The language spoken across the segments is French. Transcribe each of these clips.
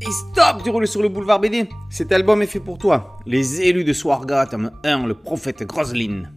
Et stop, tu roules sur le boulevard BD. Cet album est fait pour toi. Les élus de Swarga, tome 1, le prophète Groslin.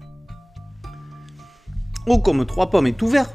Oh, comme trois pommes est ouvert,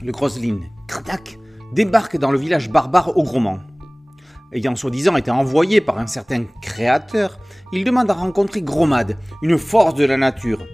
le Groslin, Kratak, débarque dans le village barbare au Gromant. Ayant soi-disant été envoyé par un certain créateur, il demande à rencontrer Gromad, une force de la nature.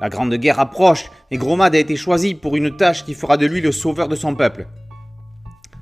La grande guerre approche et Gromad a été choisi pour une tâche qui fera de lui le sauveur de son peuple.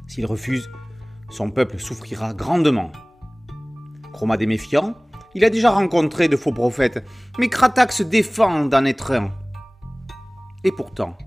S'il refuse, son peuple souffrira grandement. Gromad est méfiant, il a déjà rencontré de faux prophètes, mais Kratak se défend d'en être un. Et pourtant,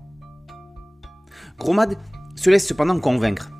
Gromad se laisse cependant convaincre.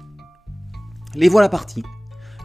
Les voilà partis.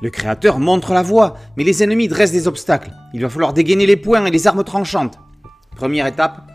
Le créateur montre la voie, mais les ennemis dressent des obstacles. Il va falloir dégainer les poings et les armes tranchantes. Première étape,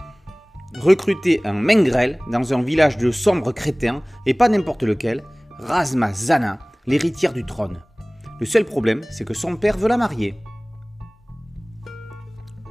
recruter un Mengrel dans un village de sombres crétins, et pas n'importe lequel, Razma Zana, l'héritière du trône. Le seul problème, c'est que son père veut la marier.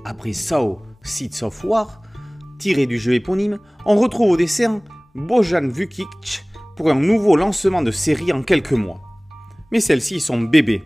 Après Sao Seeds of War, tiré du jeu éponyme, on retrouve au dessin Bojan Vukic pour un nouveau lancement de série en quelques mois. Mais celle-ci est son bébé.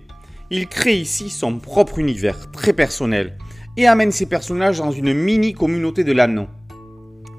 Il crée ici son propre univers très personnel et amène ses personnages dans une mini communauté de l'anneau.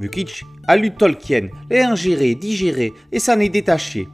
Vukic a lu Tolkien, l'a ingéré, digéré et s'en est détaché.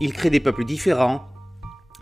Il crée des peuples différents,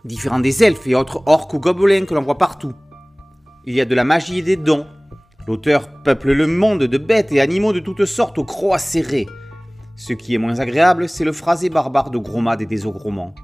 différents des elfes et autres orques ou gobelins que l'on voit partout. Il y a de la magie et des dons. L'auteur peuple le monde de bêtes et animaux de toutes sortes aux croix serrées. Ce qui est moins agréable, c'est le phrasé barbare de Gromad et des ogromans.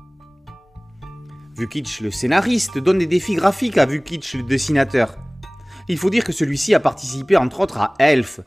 Vukic, le scénariste, donne des défis graphiques à Vukic, le dessinateur. Il faut dire que celui-ci a participé entre autres à Elf,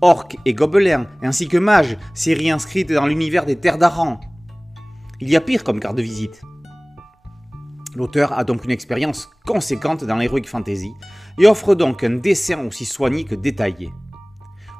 Orc et Gobelin, ainsi que Mage, série inscrite dans l'univers des Terres d'Aran. Il y a pire comme carte de visite. L'auteur a donc une expérience conséquente dans l'heroic fantasy et offre donc un dessin aussi soigné que détaillé.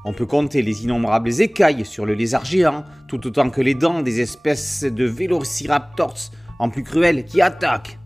On peut compter les innombrables écailles sur le lézard géant, tout autant que les dents des espèces de vélociraptors en plus cruels qui attaquent.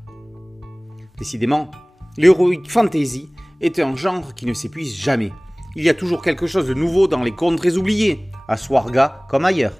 Décidément, l'heroic fantasy est un genre qui ne s'épuise jamais. Il y a toujours quelque chose de nouveau dans les contrées oubliées, à Swarga comme ailleurs.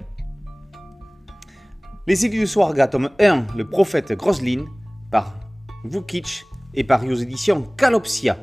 Les élus de Swarga, tome 1, Le prophète Groslin, par Vukic et par aux éditions Calopsia.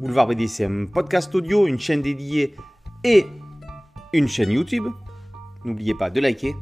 Boulevard BD, c'est un podcast audio, une chaîne dédiée et une chaîne YouTube. N'oubliez pas de liker,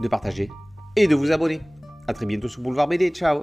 de partager et de vous abonner. A très bientôt sur Boulevard BD. Ciao